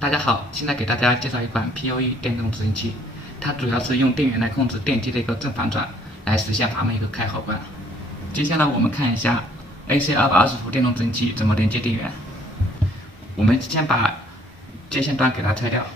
大家好，现在给大家介绍一款 PoE 电动执行器，它主要是用电源来控制电机的一个正反转，来实现阀门一个开合关。接下来我们看一下 AC 二百二十伏电动执行器怎么连接电源。我们先把接线端给它拆掉。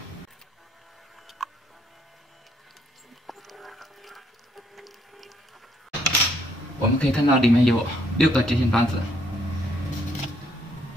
我们可以看到里面有六个接线端子，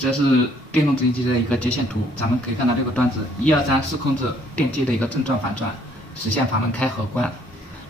这是电动执行器的一个接线图。咱们可以看到六个端子，一二三是控制电机的一个正转反转，实现阀门开合关。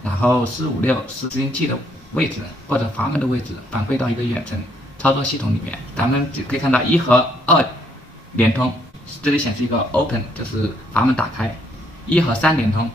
然后四五六是执行器的位置或者阀门的位置，反馈到一个远程操作系统里面。咱们可以看到一和二连通，这里显示一个 open，就是阀门打开；一和三连通，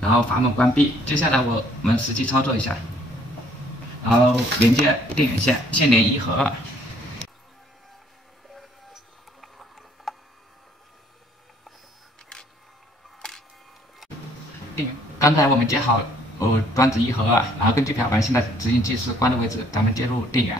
然后阀门关闭。接下来我们实际操作一下。然后连接电源线，先连一和二。电，刚才我们接好呃端子一和二，然后根据表盘，现在执行器是关的位置，咱们接入电源，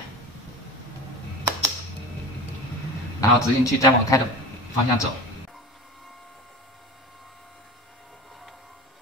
然后执行器再往开的方向走。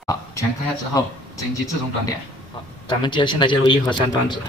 好，全开之后，执行器自动断电。好咱们接现在接入一和三端子。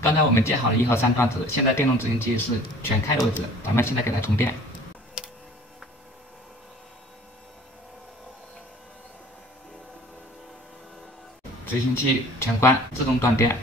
刚才我们接好了一和三端子，现在电动执行器是全开的位置，咱们现在给它充电。执行器全关，自动断电。